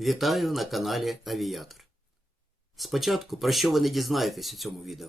Вітаю на каналі Авіатор. Спочатку, про що ви не дізнаєтесь у цьому відео?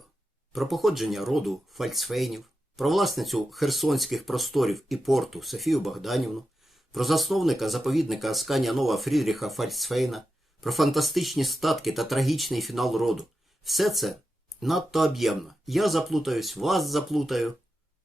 Про походження роду Фальцфейнів, про власницю херсонських просторів і порту Софію Богданівну, про засновника заповідника Асканія Нова Фрідріха Фальцфейна, про фантастичні статки та трагічний фінал роду. Все це надто об'ємно. Я заплутаюсь, вас заплутаю.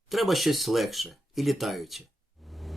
Треба щось легше і літаюче.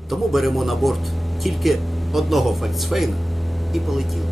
Тому беремо на борт тільки одного Фальцфейна і полетіли.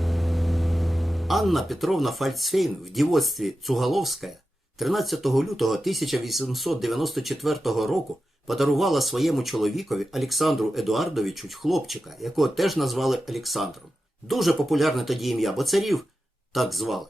Анна Петровна Фальцфейн в дівоцтві Цугаловська 13 лютого 1894 року подарувала своєму чоловікові Олександру Едуардовичу хлопчика, якого теж назвали Олександром. Дуже популярне тоді ім'я, бо царів так звали.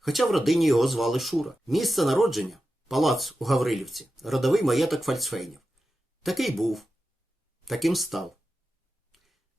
Хоча в родині його звали Шура. Місце народження палац у Гаврилівці, родовий маєток Фальцфейнів. Такий був, таким став.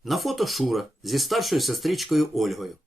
На фото Шура зі старшою сестричкою Ольгою.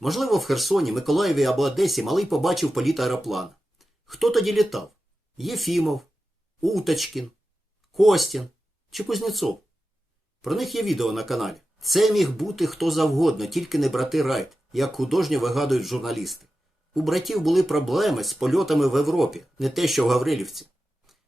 Можливо, в Херсоні, Миколаєві або Одесі малий побачив політ аероплана. Хто тоді літав? Єфімов, Уточкін, Костін чи Кузнєцов. Про них є відео на каналі. Це міг бути хто завгодно, тільки не брати Райт, як художньо вигадують журналісти. У братів були проблеми з польотами в Європі, не те, що в Гаврилівці.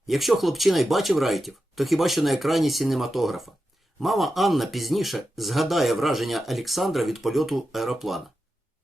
Якщо хлопчина й бачив райтів, то хіба що на екрані синематографа. Мама Анна пізніше згадає враження Олександра від польоту аероплана.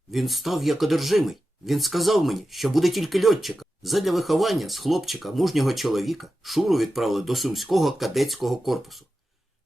Він став як одержимий. Він сказав мені, що буде тільки льотчика. Задля виховання з хлопчика, мужнього чоловіка, Шуру відправили до Сумського кадетського корпусу.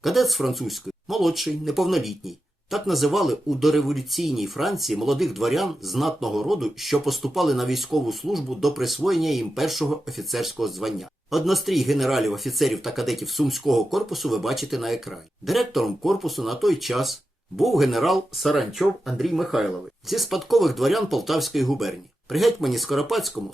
Кадет з французької, молодший, неповнолітній. Так називали у дореволюційній Франції молодих дворян знатного роду, що поступали на військову службу до присвоєння їм першого офіцерського звання. Однострій генералів, офіцерів та кадетів Сумського корпусу ви бачите на екрані. Директором корпусу на той час був генерал Саранчов Андрій Михайлович зі спадкових дворян Полтавської губернії. При гетьмані Скоропадському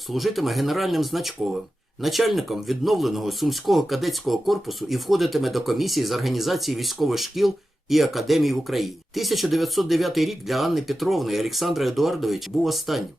служитиме генеральним значковим, начальником відновленого Сумського кадетського корпусу і входитиме до комісії з організації військових шкіл і академій в Україні. 1909 рік для Анни Петровни і Олександра Едуардовича був останнім.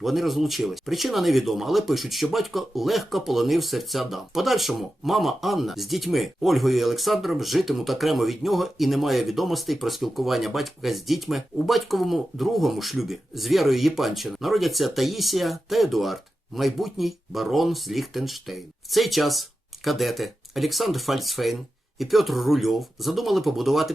Вони розлучились. Причина невідома, але пишуть, що батько легко полонив серця дам. Подальшому мама Анна з дітьми Ольгою і Олександром житимуть окремо від нього і немає відомостей про спілкування батька з дітьми. У батьковому другому шлюбі з Вірою Єпанчин народяться Таїсія та Едуард, майбутній барон з Ліхтенштейн. В цей час кадети Олександр Фальцфейн і Петр Рульов задумали побудувати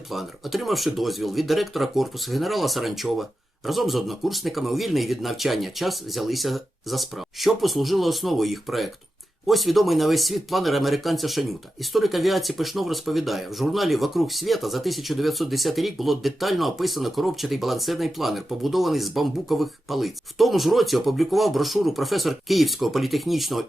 планер, отримавши дозвіл від директора корпусу генерала Саранчова. Разом з однокурсниками у вільний від навчання час взялися за справу, що послужило основою їх проекту. Ось відомий на весь світ планер американця Шанюта. Історик авіації Пешнов розповідає, в журналі Вокруг світа за 1910 рік було детально описано коробчатий балансирний планер, побудований з бамбукових палиць. В тому ж році опублікував брошуру професор Київського політехнічного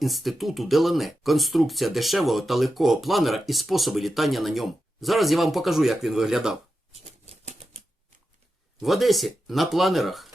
інституту Делене Конструкція дешевого та легкого планера і способи літання на ньому. Зараз я вам покажу, як він виглядав. В Одесі на планерах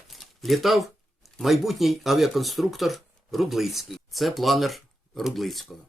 літав майбутній авіаконструктор Рудлицький. Це планер Рудлицького.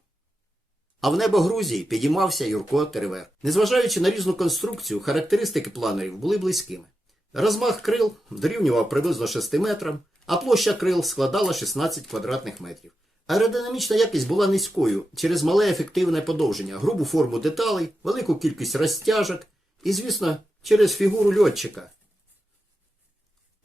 А в небо Грузії підіймався Юрко Теревер. Незважаючи на різну конструкцію, характеристики планерів були близькими. Розмах крил дорівнював приблизно 6 метрам, а площа крил складала 16 квадратних метрів. Аеродинамічна якість була низькою через мале ефективне подовження, грубу форму деталей, велику кількість розтяжок і, звісно, через фігуру льотчика,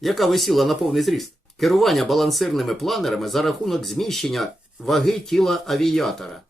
яка висіла на повний зріст. Керування балансирними планерами за рахунок зміщення ваги тіла авіатора.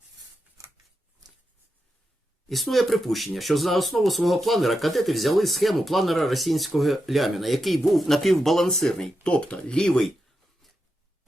Існує припущення, що за основу свого планера кадети взяли схему планера російського ляміна, який був напівбалансирний, тобто лівий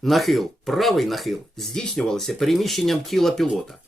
нахил, правий нахил здійснювалися переміщенням тіла пілота,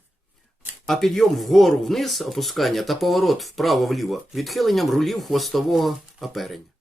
а підйом вгору вниз опускання та поворот вправо-вліво відхиленням рулів хвостового оперення.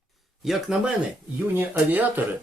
Як на мене, юні авіатори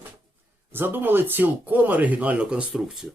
задумали цілком оригінальну конструкцію,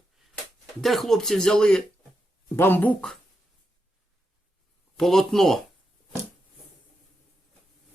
де хлопці взяли бамбук, полотно,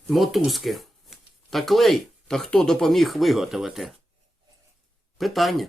мотузки та клей, та хто допоміг виготовити. Питання.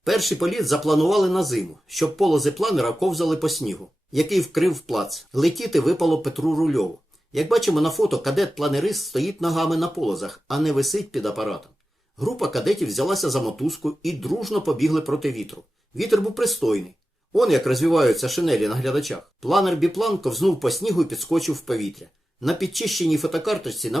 Перший політ запланували на зиму, щоб полози планера ковзали по снігу, який вкрив плац. Летіти випало Петру Рульову. Як бачимо на фото, кадет-планерист стоїть ногами на полозах, а не висить під апаратом. Група кадетів взялася за мотузку і дружно побігли проти вітру. Вітер був пристойний. Он як розвиваються шинелі на глядачах. Планер біплан ковзнув по снігу і підскочив в повітря. На підчищеній фотокарточці на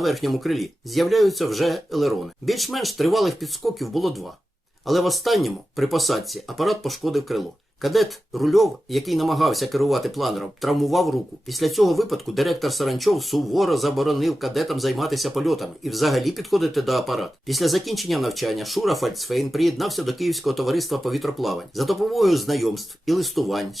верхньому крилі з'являються вже елерони. Більш-менш тривалих підскоків було два. Але в останньому, при посадці, апарат пошкодив крило. Кадет Рульов, який намагався керувати планером, травмував руку. Після цього випадку директор Саранчов суворо заборонив кадетам займатися польотами і взагалі підходити до апарату. Після закінчення навчання Шура Фальцфейн приєднався до Київського товариства повітроплавань. За допомогою знайомств і листувань з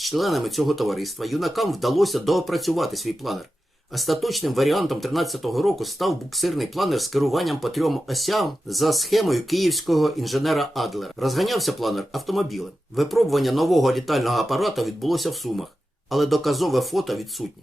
членами цього товариства юнакам вдалося доопрацювати свій планер. Остаточним варіантом 13-го року став буксирний планер з керуванням по трьом осям за схемою київського інженера Адлера. Розганявся планер автомобілем. Випробування нового літального апарата відбулося в Сумах, але доказове фото відсутнє.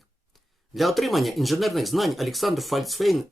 Для отримання інженерних знань Олександр Фальцфейн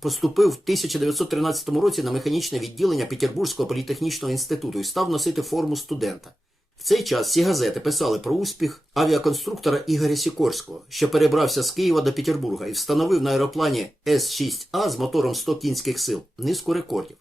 поступив в 1913 році на механічне відділення Петербурзького політехнічного інституту і став носити форму студента. В цей час всі газети писали про успіх авіаконструктора Ігоря Сікорського, що перебрався з Києва до Петербурга і встановив на аероплані С-6А з мотором 100 кінських сил низку рекордів.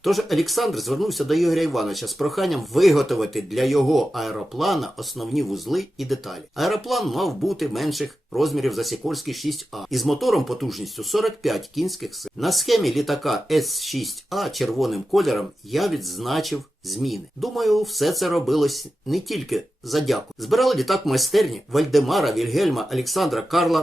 Тож Олександр звернувся до Ігоря Івановича з проханням виготовити для його аероплана основні вузли і деталі. Аероплан мав бути менших розмірів за Сікорський 6А із мотором потужністю 45 кінських сил. На схемі літака С-6А червоним кольором я відзначив зміни. Думаю, все це робилось не тільки за дяку. Збирали літак майстерні Вальдемара Вільгельма Олександра Карла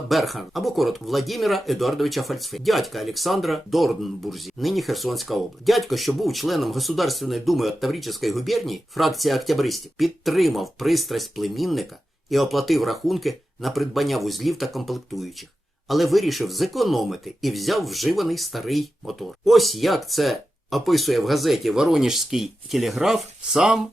Берхан або коротко Владіміра Едуардовича Фальцфей, дядька Олександра Дорнбурзі, нині Херсонська область. Дядько, що був членом Государственної думи Таврическої губернії, фракція октябристів, підтримав пристрасть племінника і оплатив рахунки на придбання вузлів та комплектуючих. Але вирішив зекономити і взяв вживаний старий мотор. Ось як це описує в газеті Воронежський телеграф сам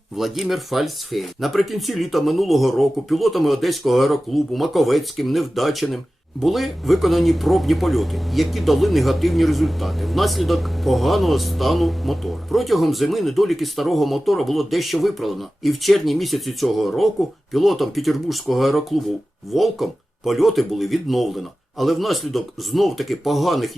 Владимир Фальцфей. Наприкінці літа минулого року пілотами Одеського аероклубу Маковецьким Невдаченим були виконані пробні польоти, які дали негативні результати внаслідок поганого стану мотора. Протягом зими недоліки старого мотора було дещо виправлено, і в червні місяці цього року пілотом Петербурзького аероклубу Волком польоти були відновлено. Але внаслідок знов таки поганих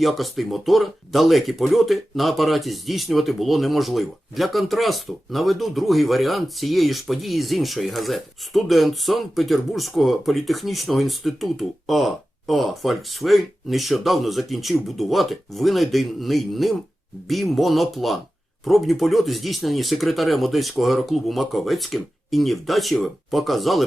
якостей мотора далекі польоти на апараті здійснювати було неможливо. Для контрасту наведу другий варіант цієї ж події з іншої газети. Студент Санкт-Петербурзького політехнічного інституту А. А. Фольксвейн нещодавно закінчив будувати винайдений ним бімоноплан. Пробні польоти, здійснені секретарем Одеського аероклубу Маковецьким і Невдачевим, показали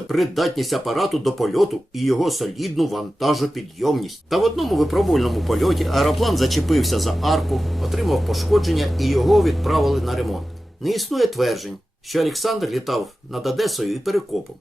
придатність апарату до польоту і його солідну вантажопідйомність. Та в одному випробувальному польоті аероплан зачепився за арку, отримав пошкодження і його відправили на ремонт. Не існує тверджень, що Олександр літав над Одесою і Перекопом.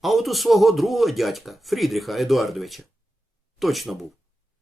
А от у свого другого дядька Фрідріха Едуардовича точно був.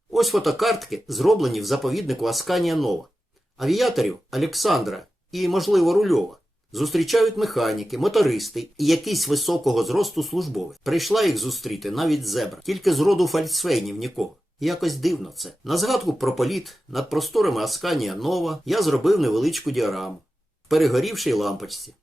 Ось фотокартки, зроблені в заповіднику Асканія Нова. Авіаторів Олександра і, можливо, Рульова зустрічають механіки, мотористи і якийсь високого зросту службовець. Прийшла їх зустріти навіть зебра, тільки з роду фальцфейнів нікого. Якось дивно це. На згадку про політ над просторами Асканія Нова я зробив невеличку діараму в перегорівшій лампочці.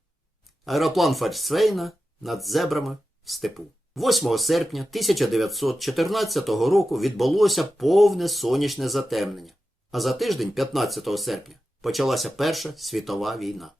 Аероплан Фальцфейна над зебрами в степу. 8 серпня 1914 року відбулося повне сонячне затемнення, а за тиждень, 15 серпня, почалася Перша світова війна.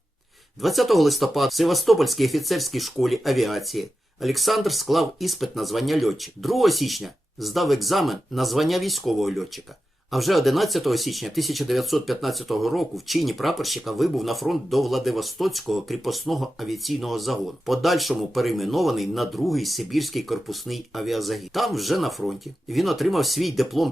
20 листопада в Севастопольській офіцерській школі авіації Олександр склав іспит на звання льотчика. 2 січня здав екзамен на звання військового льотчика. А вже 11 січня 1915 року в чині прапорщика вибув на фронт до Владивостоцького кріпосного авіаційного загону, подальшому перейменований на другий Сибірський корпусний авіазагін. Там вже на фронті він отримав свій диплом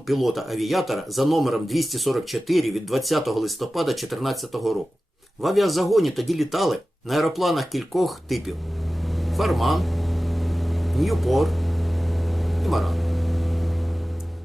пілота-авіатора за номером 244 від 20 листопада 2014 року. В авіазагоні тоді літали на аеропланах кількох типів: Фарман, Ньюпорт і Маран.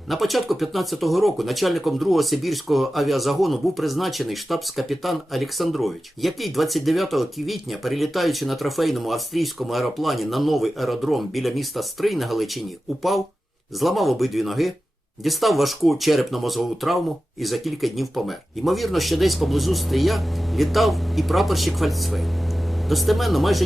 На початку 15-го року начальником 2-го Сибірського авіазагону був призначений штабс-капітан Олександрович, який 29 квітня, перелітаючи на трофейному австрійському аероплані на новий аеродром біля міста Стрий на Галичині, упав, зламав обидві ноги, дістав важку черепно-мозгову травму і за кілька днів помер. Ймовірно, що десь поблизу Стрия літав і прапорщик Фальцфейн. Достеменно майже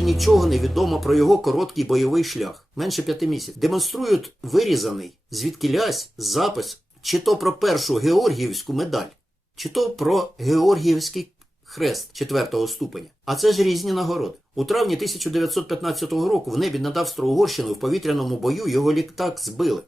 нічого не відомо про його короткий бойовий шлях, менше п'яти місяців. Демонструють вирізаний звідкілясь запис чи то про першу Георгіївську медаль, чи то про Георгіївський хрест четвертого ступеня. А це ж різні нагороди. У травні 1915 року в небі над Австро-Угорщиною в повітряному бою його літак збили.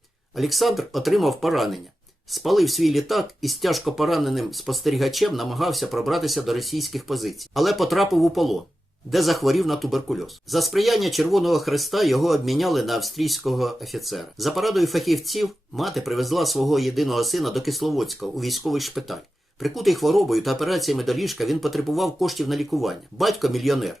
Олександр отримав поранення, спалив свій літак і з тяжко пораненим спостерігачем намагався пробратися до російських позицій, але потрапив у полон, де захворів на туберкульоз. За сприяння Червоного Хреста його обміняли на австрійського офіцера. За порадою фахівців мати привезла свого єдиного сина до Кисловодська у військовий шпиталь. Прикутий хворобою та операціями до ліжка він потребував коштів на лікування. Батько мільйонер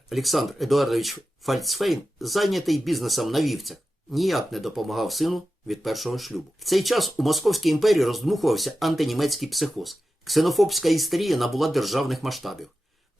Олександр Едуардович Фальцфейн, зайнятий бізнесом на вівцях, ніяк не допомагав сину від першого шлюбу. В цей час у Московській імперії роздмухувався антинімецький психоз. Ксенофобська істерія набула державних масштабів.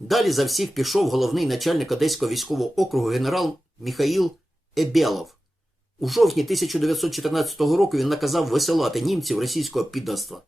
Далі за всіх пішов головний начальник Одеського військового округу генерал Міхаїл Ебєлов. У жовтні 1914 року він наказав висилати німців російського підданства.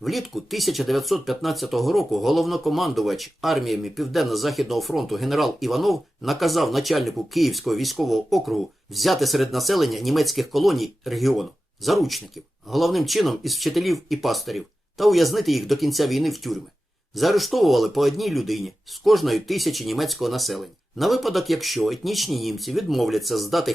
Влітку 1915 року головнокомандувач арміями Південно-Західного фронту генерал Іванов наказав начальнику Київського військового округу взяти серед населення німецьких колоній регіону заручників, головним чином із вчителів і пасторів, та ув'язнити їх до кінця війни в тюрми. Заарештовували по одній людині з кожної тисячі німецького населення. На випадок, якщо етнічні німці відмовляться здати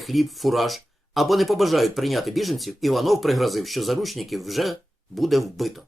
хліб, фураж або не побажають прийняти біженців, Іванов пригрозив, що заручників вже буде вбито.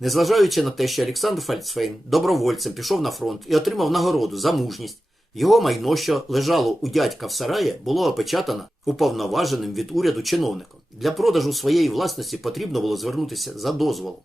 Незважаючи на те, що Олександр Фальцфейн добровольцем пішов на фронт і отримав нагороду за мужність, його майно, що лежало у дядька в сараї, було опечатано уповноваженим від уряду чиновником. Для продажу своєї власності потрібно було звернутися за дозволом.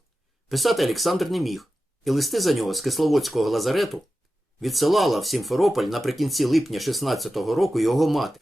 Писати Олександр не міг, і листи за нього з Кисловодського лазарету відсилала в Сімферополь наприкінці липня 16-го року його мати.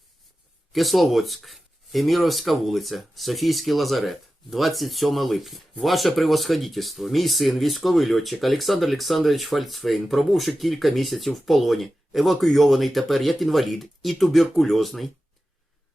Кисловодськ, Еміровська вулиця, Софійський лазарет, 27 липня. Ваше превосходительство, мій син, військовий льотчик Олександр Олександрович Фальцфейн, пробувши кілька місяців в полоні, евакуйований тепер як інвалід і туберкульозний,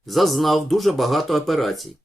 зазнав дуже багато операцій.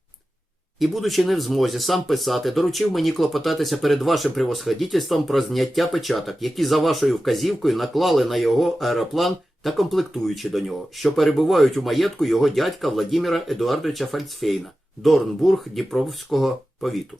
І, будучи не в змозі сам писати, доручив мені клопотатися перед вашим превосходительством про зняття печаток, які за вашою вказівкою наклали на його аероплан та комплектуючи до нього, що перебувають у маєтку його дядька Владимира Едуардовича Фальцфейна, Дорнбург Дніпровського повіту.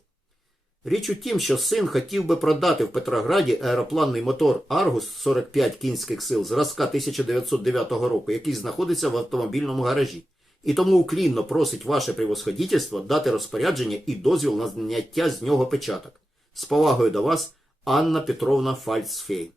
Річ у тім, що син хотів би продати в Петрограді аеропланний мотор Аргус 45 кінських сил зразка 1909 року, який знаходиться в автомобільному гаражі. І тому уклінно просить ваше превосходительство дати розпорядження і дозвіл на зняття з нього печаток. З повагою до вас, Анна Петровна Фальцфейн.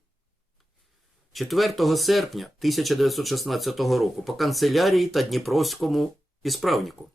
4 серпня 1916 року по канцелярії та Дніпровському ісправнику.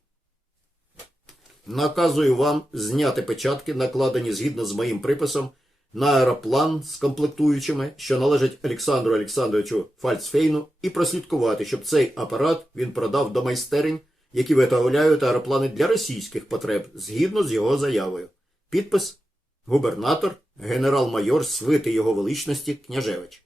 Наказую вам зняти печатки, накладені згідно з моїм приписом, на аероплан з комплектуючими, що належать Олександру Олександровичу Фальцфейну, і прослідкувати, щоб цей апарат він продав до майстерень, які виготовляють аероплани для російських потреб, згідно з його заявою. Підпис губернатор, генерал-майор свити його величності Княжевич.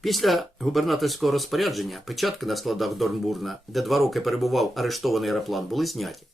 Після губернаторського розпорядження печатки на складах Дорнбурна, де два роки перебував арештований аероплан, були зняті.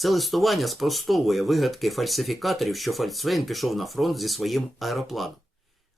Це листування спростовує вигадки фальсифікаторів, що Фальцвейн пішов на фронт зі своїм аеропланом.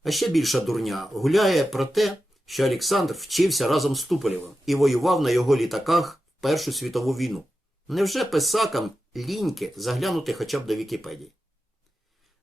А ще більша дурня гуляє про те, що Олександр вчився разом з Туполєвим і воював на його літаках в Першу світову війну. Невже писакам ліньки заглянути хоча б до Вікіпедії?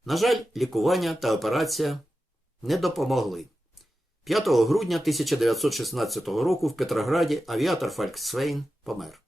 На жаль, лікування та операція не допомогли. 5 грудня 1916 року в Петрограді авіатор Фальксвейн помер.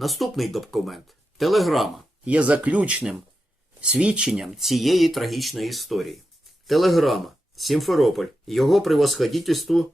Наступний документ телеграма є заключним свідченням цієї трагічної історії. Телеграма Сімферополь, його превосходительству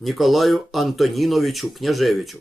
Ніколаю Антоніновичу Княжевичу.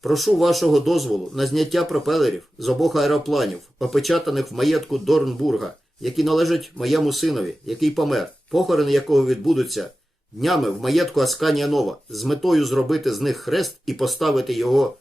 Прошу вашого дозволу на зняття пропелерів з обох аеропланів, опечатаних в маєтку Дорнбурга, які належать моєму синові, який помер, похорони якого відбудуться днями в маєтку Асканія Нова, з метою зробити з них хрест і поставити його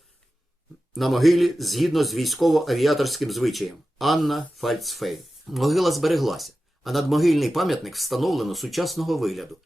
на могилі згідно з військово-авіаторським звичаєм Анна Фальцфейн. Могила збереглася, а надмогильний пам'ятник встановлено сучасного вигляду,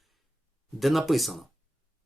де написано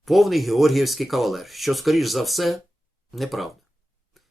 Повний Георгіївський кавалер, що, скоріш за все, неправда.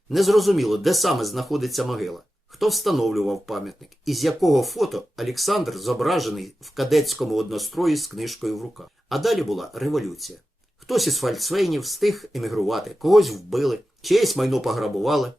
Незрозуміло, де саме знаходиться могила, хто встановлював пам'ятник і з якого фото Олександр зображений в кадетському однострої з книжкою в руках. А далі була революція. Хтось із фальцвейнів встиг емігрувати, когось вбили, чиєсь майно пограбували.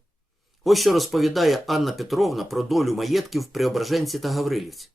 Ось що розповідає Анна Петровна про долю маєтків в Преображенці та Гаврилівці.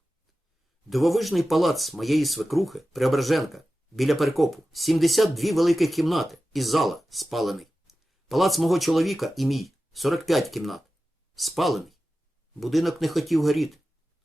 Дивовижний палац моєї свекрухи, Преображенка, біля Перекопу, 72 великих кімнати і зала спалений. Палац мого чоловіка і мій, 45 кімнат. Спалений. Будинок не хотів горіти.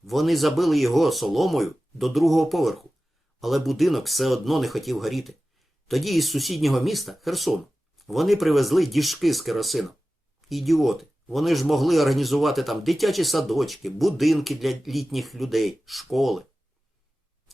Вони забили його соломою до другого поверху, але будинок все одно не хотів горіти. Тоді із сусіднього міста, Херсону, вони привезли діжки з керосином. Ідіоти. Вони ж могли організувати там дитячі садочки, будинки для літніх людей, школи.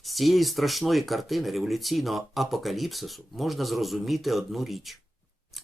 З цієї страшної картини революційного апокаліпсису можна зрозуміти одну річ.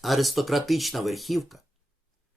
Аристократична верхівка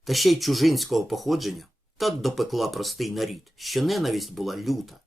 та ще й чужинського походження так допекла простий нарід, що ненависть була люта.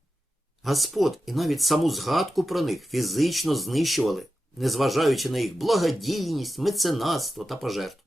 Господ і навіть саму згадку про них фізично знищували, незважаючи на їх благодійність, меценатство та пожертву.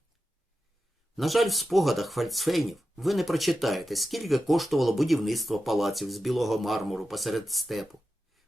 На жаль, в спогадах фальцфейнів ви не прочитаєте, скільки коштувало будівництво палаців з білого мармуру посеред степу,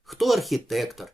хто архітектор,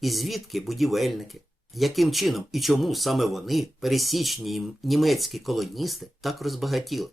і звідки будівельники, яким чином і чому саме вони, пересічні німецькі колоністи, так розбагатіли.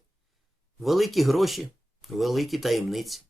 Великі гроші, великі таємниці.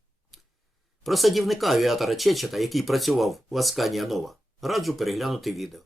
Про садівника авіатора Чечета, який працював в Асканія Нова, раджу переглянути відео.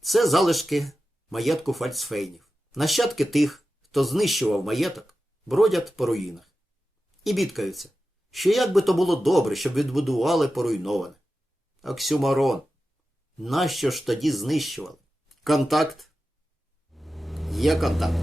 Це залишки маєтку фальцфейнів, нащадки тих, хто знищував маєток, бродять по руїнах. І бідкаються, що як би то було добре, щоб відбудували поруйноване. Оксюмарон. Нащо ж тоді знищували? Контакт. Є контакт.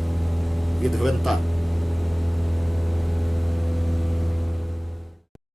Від гвинта.